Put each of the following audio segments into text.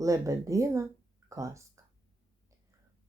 Лебедина казка.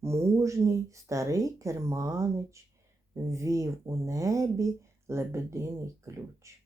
Мужній старий керманич ввів у небі лебединий ключ.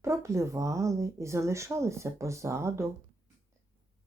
Пропливали і залишалися позаду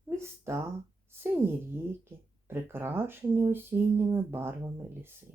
міста, сині ріки, прикрашені осінніми барвами ліси.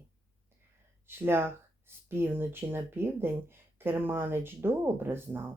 Шлях з півночі на південь керманич добре знав.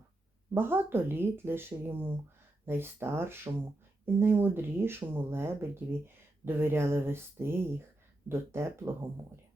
Багато літ лише йому, найстаршому і наймудрішому лебедеві довіряли вести їх до теплого моря.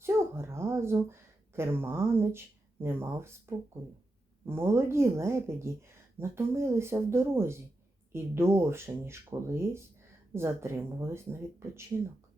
Цього разу керманич не мав спокою. Молоді лебеді натомилися в дорозі і довше, ніж колись, затримувались на відпочинок,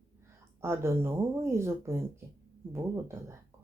а до нової зупинки було далеко.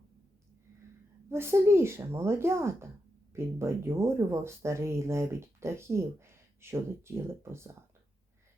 Веселіше, молодята, підбадьорював старий лебідь птахів, що летіли позаду.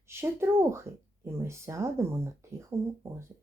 Ще трохи, і ми сядемо на тихому озері.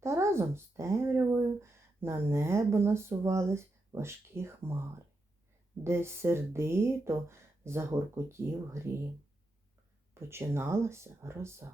Та разом з темрявою на небо насувались важкі хмари, десь сердито загоркотів грім. Починалася гроза.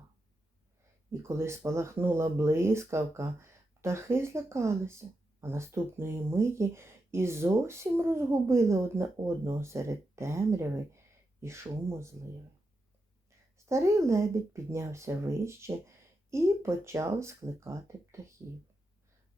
І коли спалахнула блискавка, птахи злякалися, а наступної миті і зовсім розгубили одне одного серед темряви і шуму зливи. Старий лебідь піднявся вище і почав скликати птахів.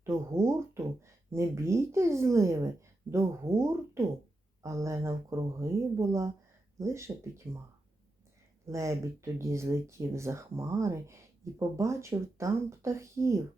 До гурту не бійтесь зливи, до гурту, але навкруги була лише пітьма. Лебідь тоді злетів за хмари і побачив там птахів,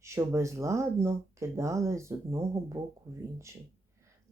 що безладно кидались з одного боку в інший.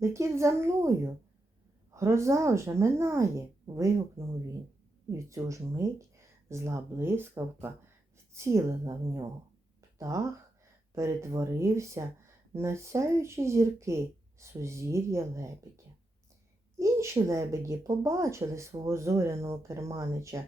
Летіть за мною. Гроза вже минає, вигукнув він, і в цю ж мить зла блискавка вцілила в нього. Птах перетворився на сяючі зірки сузір'я лебедя. Інші лебеді побачили свого зоряного керманича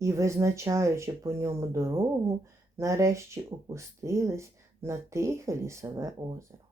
і, визначаючи по ньому дорогу, нарешті опустились на тихе лісове озеро.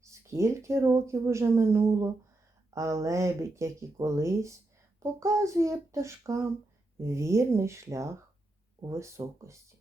Скільки років уже минуло, а лебідь, як і колись, показує пташкам вірний шлях у високості.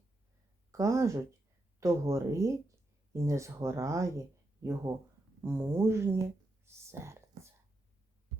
Кажуть, то горить і не згорає його мужнє серце.